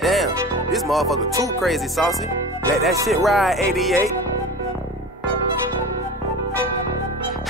Damn, this motherfucker too crazy saucy. Let that shit ride, 88.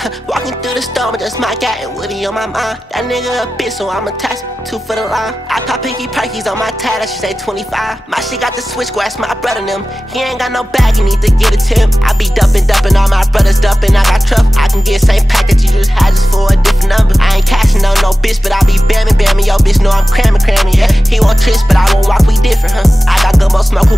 Walking through the storm, just my guy and Woody on my mind. That nigga a bitch, so I'm attached. Two for the line. I pop pinky perkies on my tag, that she say 25. My shit got the switch, go my brother them. He ain't got no bag, he need to get to him. I be dumping, dumping, all my brothers dumping. I got truff, I can get same pack that you just had just for a different number. I ain't cashing on no bitch, but I be bamming, bamming. Yo, bitch, know I'm cramming, cramming, yeah. He want tricks, but I won't walk, different, huh? I got gumbo smoke, who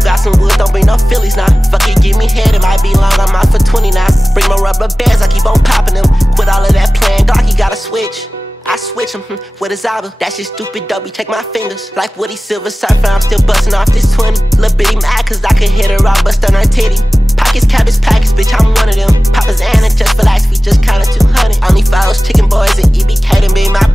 got some wood, don't bring no Phillies now. Fuck it, give me head, it might be long, I'm out for 20 now. Bring my rubber bands, I keep on popping them. Quit all of that playing, Glocky gotta switch. I switch him hmm, with a Zaba. That shit stupid, W. Check my fingers. Like Woody Silver Surfer, I'm still busting off this 20. Lil' bitty mad, cause I can hit her off, bust on her titty. Pockets, cabbage, package, bitch, I'm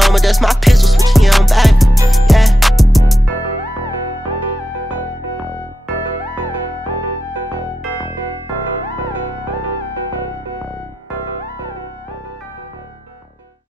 but that's my